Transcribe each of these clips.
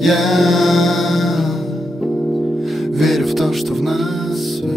Я верю в то, что в нас свет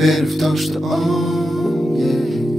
Верю в то, что он есть.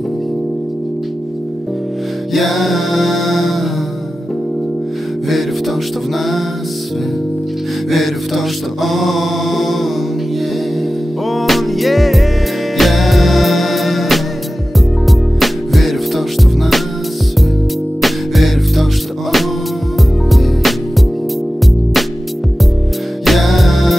Я верю в то, что в нас свет Верю в то, что он есть. Он есть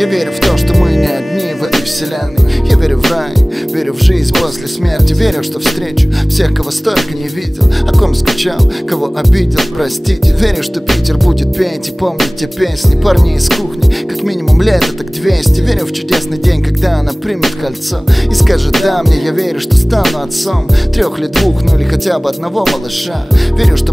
Я верю в то, что мы не одни в этой вселенной. Я верю в рай, верю в жизнь после смерти. Верю, что встречу всех, кого столько не видел О ком скучал, кого обидел, простите Верю, что Питер будет петь. И помнить те песни Парни из кухни, как минимум лето, так 200 Верю в чудесный день, когда она примет кольцо И скажет да мне, я верю, что стану отцом Трех или двух, ну или хотя бы одного малыша Верю, что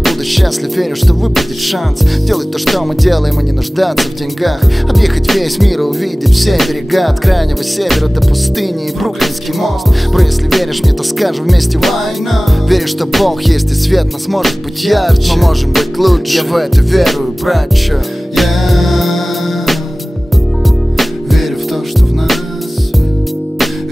буду счастлив, верю, что выпадет шанс Делать то, что мы делаем, и не нуждаться в деньгах. Объехать весь мир и увидеть все берега От крайнего севера до пустыни и Бруклинский мост. Бро, если веришь мне, то скажем вместе not? Верю, что Бог есть и свет нас может быть ярче. Мы можем быть лучше, я в это верую, братча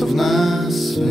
что в нас. Свет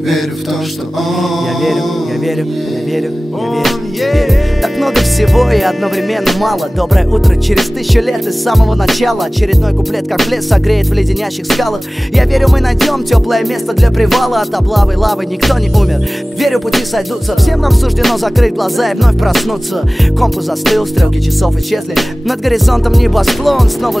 Верю в то, что он Я верю, я верю, я верю, я верю, я верю. Так много всего и одновременно мало. Доброе утро через тысячу лет и с самого начала. Очередной куплет, как лес, согреет в леденящих скалах. Я верю, мы найдем теплое место для привала. От облавы лавы никто не умер. Верю, пути сойдутся. Всем нам суждено закрыть глаза и вновь проснуться. Компас застыл, стрелки часов исчезли. Над горизонтом небосклон снова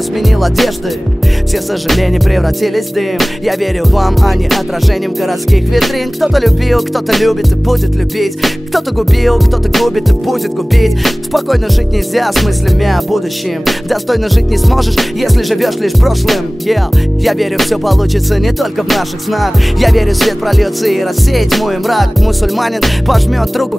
сменил одежды все сожаления превратились в дым. Я верю вам, а не отражением городских витрин. Кто-то любил, кто-то любит и будет любить. Кто-то губил, кто-то губит и будет губить. Спокойно жить нельзя с мыслями о будущем. Достойно жить не сможешь, если живешь лишь прошлым. Yeah. Я верю, все получится не только в наших снах. Я верю, свет прольется и рассеет мой мрак. Мусульманин пожмет руку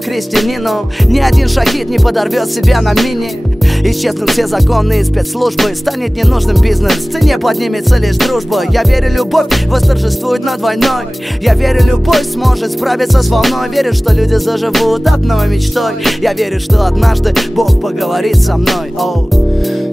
христианину Ни один шахид не подорвет себя на мини Исчезнут все законы и спецслужбы. Станет ненужным бизнес, в цене поднимется лишь дружба. Я верю, любовь восторжествует над войной. Я верю, любовь сможет справиться с волной. Верю, что люди заживут одной мечтой. Я верю, что однажды Бог поговорит со мной. Оу.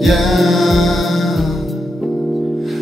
Я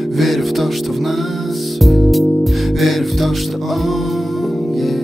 верю в то, что в нас. Верю в то, что он есть.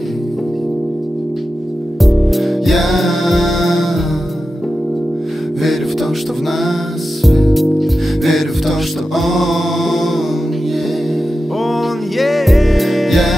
Я верю в то, что он есть. Он есть. Я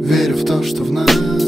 верю в то, что в нас.